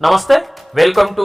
నమస్తే welcome to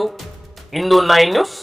Hindu nine news.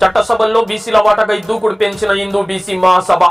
చట్టసభల్లో బీసీల వాటకై దూకుడు పెంచిన హిందూ బీసీ మహాసభ.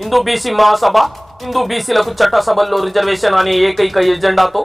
హిందూ బీసీ మహాసభ హిందూ బీసీలకు చట్టసభల్లో రిజర్వేషన్ అనే ఏకైక ఎజెండాతో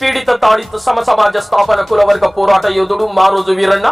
పీడిత తాడిత సమసమాజ స్థాపన కులవర్గ పోరాట యోధుడు మారోజు వీరన్న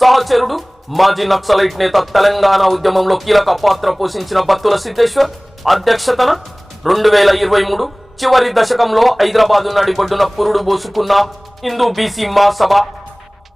సహచరుడు మాజీ నక్సలైట్ నేత తెలంగాణ ఉద్యమంలో కీలక పాత్ర పోషించిన బత్తుల సిద్ధేశ్వర్ అధ్యక్షతన రెండు వేల ఇరవై మూడు చివరి దశకంలో హైదరాబాదు నడిబొడ్డున పురుడు పోసుకున్న హిందూ బీసీ మహాసభ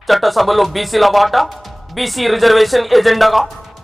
చట్టసభలో బీసీల వాటా బీసీ రిజర్వేషన్ ఎజెండాగా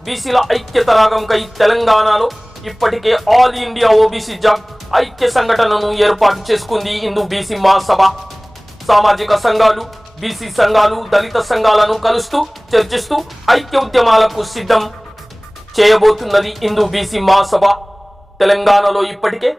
బీసీల ఐక్యత రాగంకై తెలంగాణలో ఇప్పటికే ఆల్ ఇండియా ఓబీసీ జాగ్ ఐక్య సంఘటనను ఏర్పాటు చేసుకుంది హిందూ బీసీ మహాసభ. సామాజిక సంఘాలు బీసీ సంఘాలు దళిత సంఘాలను కలుస్తూ చర్చిస్తూ ఐక్య ఉద్యమాలకు సిద్ధం చేయబోతున్నది హిందూ బీసీ మహాసభ. తెలంగాణలో ఇప్పటికే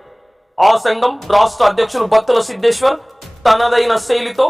ఆ సంఘం రాష్ట్ర అధ్యక్షులు బత్తుల సిద్ధేశ్వర్ తనదైన శైలితో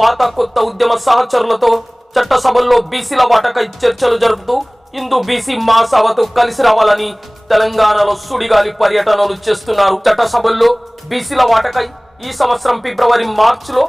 పాత కొత్త ఉద్యమ సహచరులతో చట్టసభల్లో బీసీల వాటకై చర్చలు జరుపుతూ హిందూ బీసీ మహాసభతో కలిసి రావాలని తెలంగాణలో సుడిగాలి పర్యటనలు చేస్తున్నారు. చట్టసభల్లో బీసీల వాటకై ఈ సంవత్సరం ఫిబ్రవరి మార్చిలో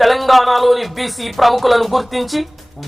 తెలంగాణలోని బీసీ ప్రముఖులను గుర్తించి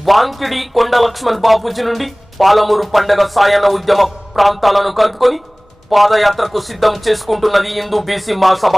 వాంకిడి కొండ లక్ష్మణ్ బాపూజీ నుండి పాలమూరు పండగ సాయన ఉద్యమ ప్రాంతాలను కలుపుకొని పాదయాత్రకు సిద్ధం చేసుకుంటున్నది హిందూ బీసీ మహాసభ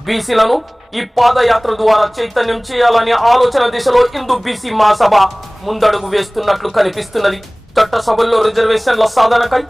బీసీలను ఈ పాదయాత్ర ద్వారా చైతన్యం చేయాలనే ఆలోచన దిశలో ఇందు బీసీ మహాసభ ముందడుగు వేస్తున్నట్లు కనిపిస్తున్నది. చట్టసభల్లో రిజర్వేషన్ల సాధనకై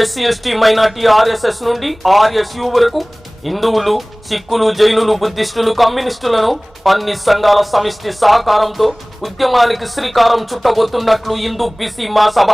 ఎస్సీ ఎస్టీ మైనార్టీ ఆర్ఎస్ఎస్ నుండి ఆర్ఎస్యు వరకు హిందువులు సిక్కులు జైనులు బుద్ధిస్టులు కమ్యూనిస్టులను అన్ని సంఘాల సమిష్టి సహకారంతో ఉద్యమానికి శ్రీకారం చుట్టబోతున్నట్లు హిందూ బీసీ మహాసభ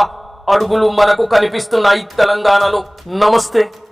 అడుగులు మనకు కనిపిస్తున్నాయి తెలంగాణలో. నమస్తే.